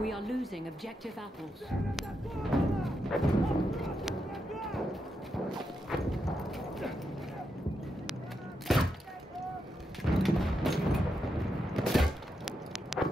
We are losing objective apples.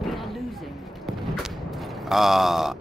We are losing. Ah.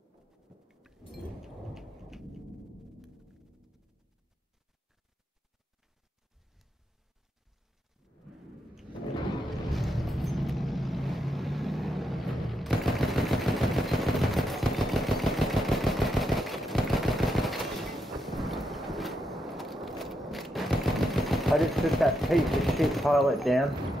I just took that piece of shit pilot down.